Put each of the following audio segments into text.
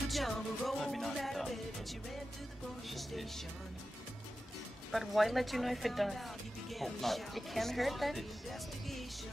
I heard right. Let me know if it does. It's just this. But why let you know if it does? No. It can hurt then? This.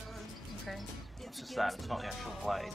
Okay. It's just that. It's not the actual blade.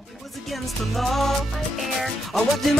okay. was against the law. Hi, air. I walked him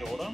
You shorter?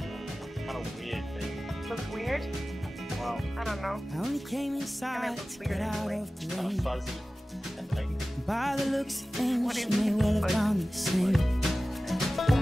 Kind of weird thing. Looks weird. Well, I don't know. I only came inside looks to weird get out anyway. of the kind of fuzzy like By the looks of things, she you may well have fuzzy? done the same.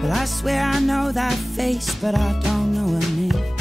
Well, I swear I know that face, but I don't know her name.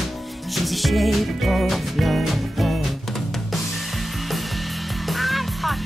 She's a shape of love. It's hot.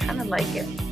Kind of like it.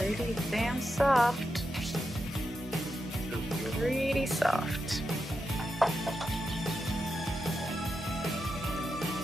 Pretty damn soft. Pretty soft.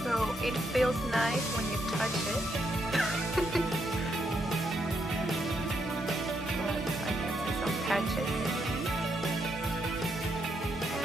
So it feels nice when you touch it. I can see some patches.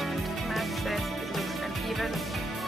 And Matt says it looks uneven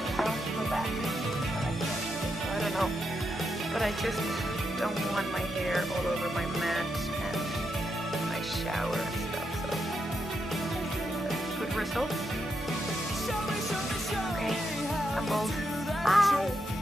across the back. I don't know. But I just don't want my hair all over my So. Okay, I'm bold. Bye.